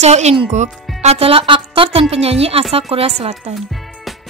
Seo In Guk adalah aktor dan penyanyi asal Korea Selatan.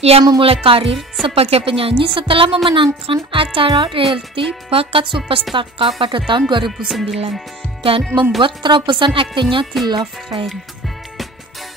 Ia memulai karir sebagai penyanyi setelah memenangkan acara reality Bakat Superstar pada tahun 2009 dan membuat terobosan aktingnya di Love Rain.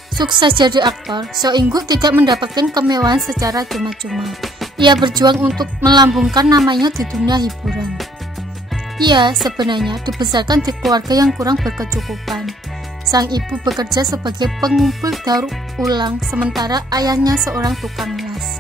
Sukses jadi aktor, Seo In Guk tidak mendapatkan kemewahan secara cuma-cuma. Ia berjuang untuk melambungkan namanya di dunia hiburan. Ia sebenarnya dibesarkan di keluarga yang kurang berkecukupan Sang ibu bekerja sebagai pengumpul daur ulang sementara ayahnya seorang tukang las.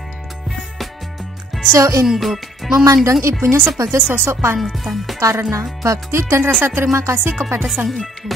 Seo In Guk memandang ibunya sebagai sosok panutan karena bakti dan rasa terima kasih kepada sang ibu.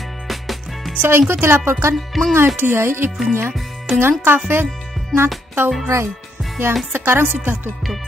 Seo In Guk dilaporkan menghadiahi ibunya dengan kafe Nataurai yang sekarang sudah tutup.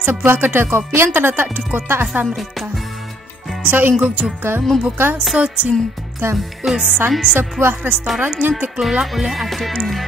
Sebuah kedai kopi yang terletak di kota asal mereka. Seo In Guk juga membuka Sojin Dam Ulsan, sebuah restoran yang dikelola oleh adiknya.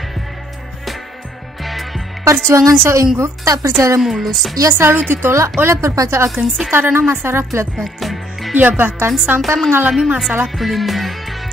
Perjuangan Soingguk tak berjalan mulus. Ia selalu ditolak oleh berbagai agensi karena masalah berat badan. Ia bahkan sampai mengalami masalah bulimia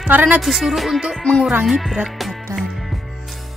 karena disuruh untuk mengurangi berat badan.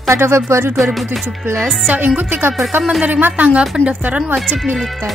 Pada Februari 2017, Soingguk dikabarkan menerima tanggal pendaftaran wajib militer.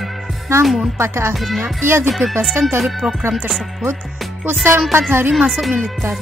Namun, pada akhirnya ia dibebaskan dari program tersebut Usai empat hari masuk militer,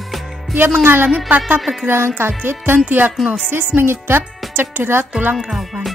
ia mengalami patah pergelangan kaki dan diagnosis mengidap cedera tulang rawan.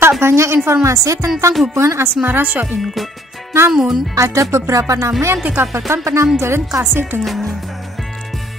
Tak banyak informasi tentang hubungan asmara Seo In Guk. Namun, ada beberapa nama yang dikabarkan pernah menjalin kasih dengannya.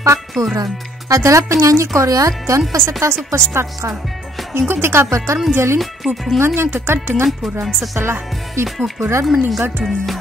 Pak Borang adalah penyanyi Korea dan peserta Superstar Cup. Ingkuk dikabarkan menjalin hubungan yang dekat dengan Borang setelah ibu Borang meninggal dunia.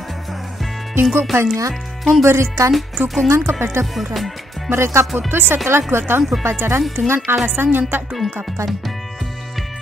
Ingkuk banyak memberikan dukungan kepada Boran. Mereka putus setelah dua tahun berpacaran dengan alasan yang tak diungkapkan.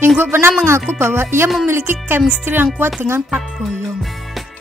Ingkuk pernah mengaku bahwa ia memiliki chemistry yang kuat dengan Pak Boyong.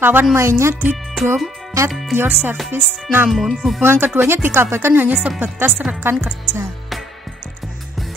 Lawan mainnya di Dome at Your Service, namun hubungan keduanya dikabarkan hanya sebatas rekan kerja.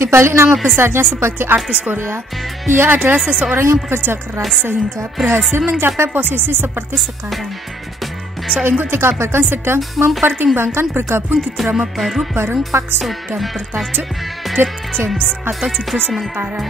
Di balik nama besarnya sebagai artis Korea, ia adalah seseorang yang bekerja keras sehingga berhasil mencapai posisi seperti sekarang. Soengkuk dikabarkan sedang mempertimbangkan bergabung di drama baru bareng Pak Sodam bertajuk Dead Games atau judul sementara.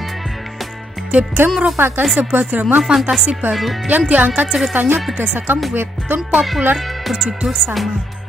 Dead Game merupakan sebuah drama fantasi baru yang diangkat ceritanya berdasarkan webtoon populer berjudul sama.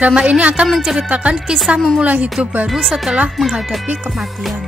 Drama ini akan menceritakan kisah memulai hidup baru setelah menghadapi kematian.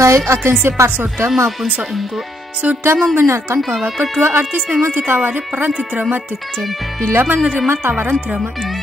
Baik agensi Parsoda maupun Soengkuk sudah membenarkan bahwa kedua artis memang ditawari peran di drama Dead Jam bila menerima tawaran drama ini.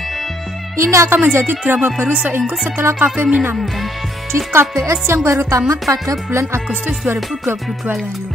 Ini akan menjadi drama baru seingkut setelah Cafe Minamdang di KBS yang baru tamat pada bulan Agustus 2022 lalu.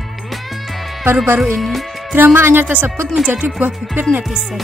Baru-baru ini, drama anyar tersebut menjadi buah bibir netizen.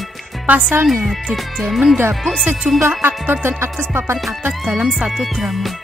Pasalnya, Jam mendapuk sejumlah aktor dan aktris papan atas dalam satu drama.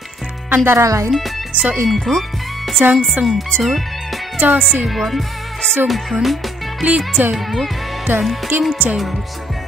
Antara lain, So In Guk, Jang Seung Jo, Cho Siwon, Sung Hoon, Lee Jae Wook, dan Kim Jae Wook.